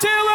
полетіли!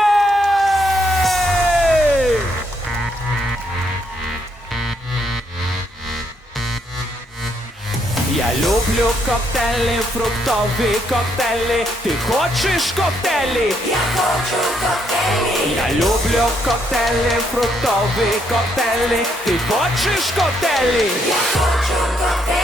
Я люблю коктейлі, фруктові коктейлі. Ти хочеш коктейлі? Я хочу коктейлі, Я люблю коктейлі, фруктові коктейлі. Ти хочеш коктейлі? я хочу коктейлі,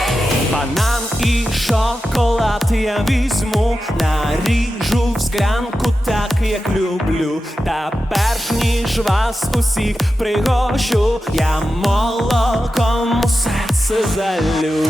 Банан і шоколад я візьму, наріжу в склянку так, як люблю. Та перш ніж вас усіх пригощу, я молоком усе це залю.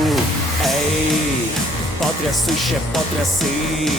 Ей, потряси ще потряси.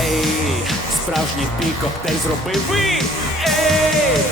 Ей, справжній твій коктейль зроби ви. Ей,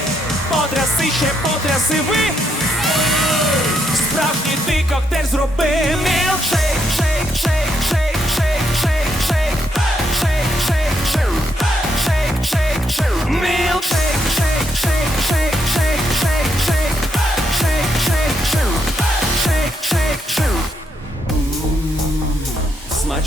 потряси ще потряси ви. Справжній ти коктейль зроби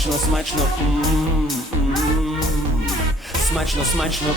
Смачно, смачно, м. Смачно, смачно,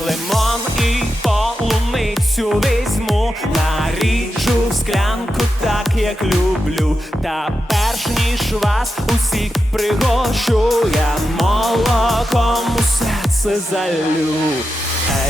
лимон і полуницю візьму, наріжу в склянку так, як люблю. Та перш ніж вас усіх пригощу, я молоком усе це залю.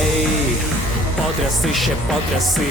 Ей, потряси ще потряси.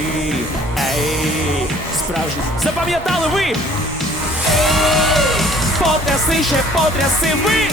Ей, справжній. Запам'ятали ви? потряси, ще потряси ви.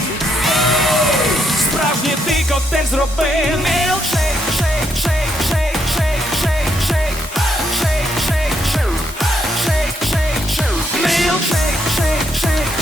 Справжній ти коктейль зроби. Мілшейк, шейк, шейк, шейк, шейк, шейк, шейк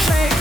Шейк,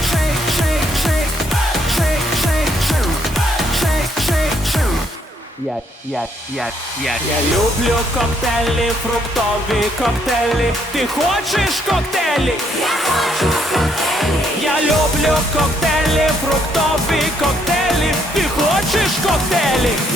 Я, я, я, я. Я люблю коктейлі, фруктові коктейлі. Ти хочеш коктейлі? я хочу коктейлі, Я люблю коктейлі, фруктові коктейлі. Ти хочеш коктейлі? я хочу коктейлі,